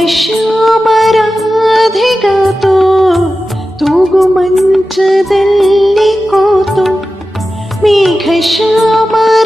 ಶ್ಯಾಮರಾಧೆಗಾತೋ ತೂಗು ಮಂಚದಲ್ಲಿ ಕೂತು ಮೇಘ ಶ್ಯಾಮರಾಧೆಗಾತೋ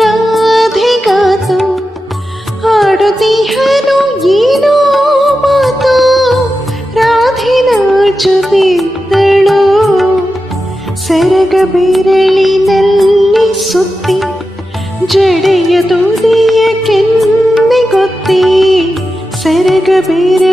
ಹಾಡುತ್ತಿಹನು ಏನೋ ಮಾತು ರಾಧೆ ನಾಚುತ್ತಿದ್ದಳು ಸೆರಗ ಬೆರಳಿನಲ್ಲಿ ಸುತ್ತಿ ಜಡೆಯ ತುದಿಯ ಕೆನ್ನೆ ಗೊತ್ತಿ ಸೆರಗ ಬೆರಳಿನಲ್ಲಿ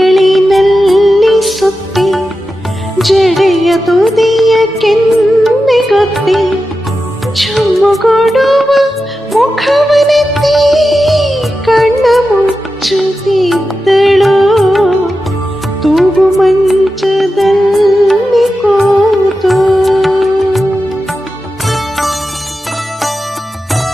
ತುದಿಯ ಕೆನ್ನೆ ಗೊತ್ತಿ ಚುಮ್ಮುಗೊಡುವ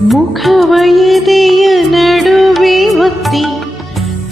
ಮುಖವ ಎದೆಯ ನಡುವೆ ಒತ್ತಿ,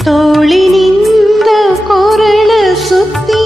ತೋಳಿನಿಂದ ಕೊರಳ ಸುತ್ತಿ,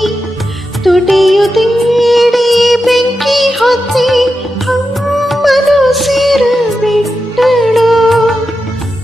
ತುಟಿಯು ತೀಡಿ ಬೆಂಕಿ ಹೊತ್ತಿ, ಅಮ್ಮನು ಸೇರಬಿಟ್ಟಳು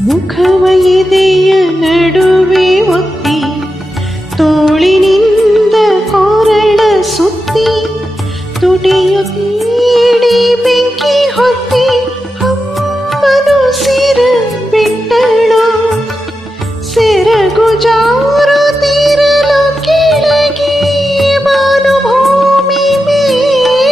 ಮುಖವ ಎದೆಯ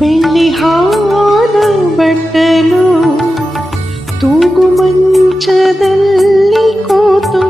ಬೆಳ್ಳಿ ಹಾಲು ಬಟ್ಟಲು ತೂಗು ಮಂಚದಲ್ಲಿ ಕೂತು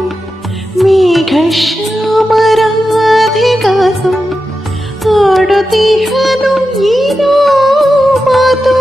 ಮೇಘ ಶ್ಯಾಮರಾಧಿಗಾತು ಆಡುತ್ತಿಹನು ಏನೋ ಮಾತು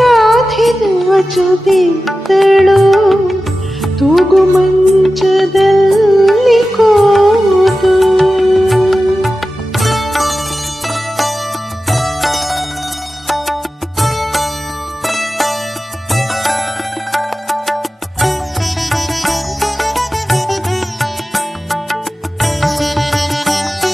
ರಾಧೆ ನಾಚುತ್ತಿದ್ದಳು ತೂಗು ಮಂಚದಲ್ಲಿ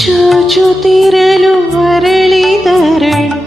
ಚಾಚುತ್ತಿರಲು ಅರಳಿದರಳು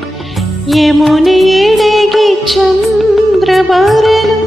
ಯಮುನೆಯೆಡೆಗೆ ಚಂದ್ರ ಬರಲು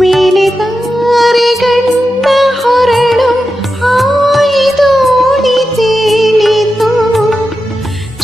ಮೇಲೆ ತಾರೆ ಗಂಡ ಹೊರಳು ಹಾಯಿದೋಣಿ ತೇಲಿತು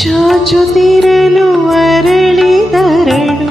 ಚಾಚುತ್ತಿರಲು ಅರಳಿದರಳು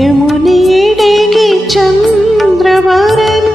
ಯಮುನೆಯೆಡೆಗೆ ಚಂದ್ರ ಬರಲು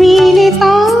ಮೇಲೆ ತಾರೆ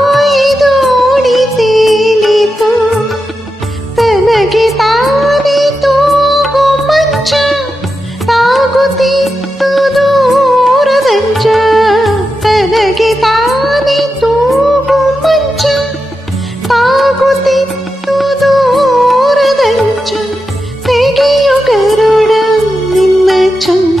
ചൊന്ന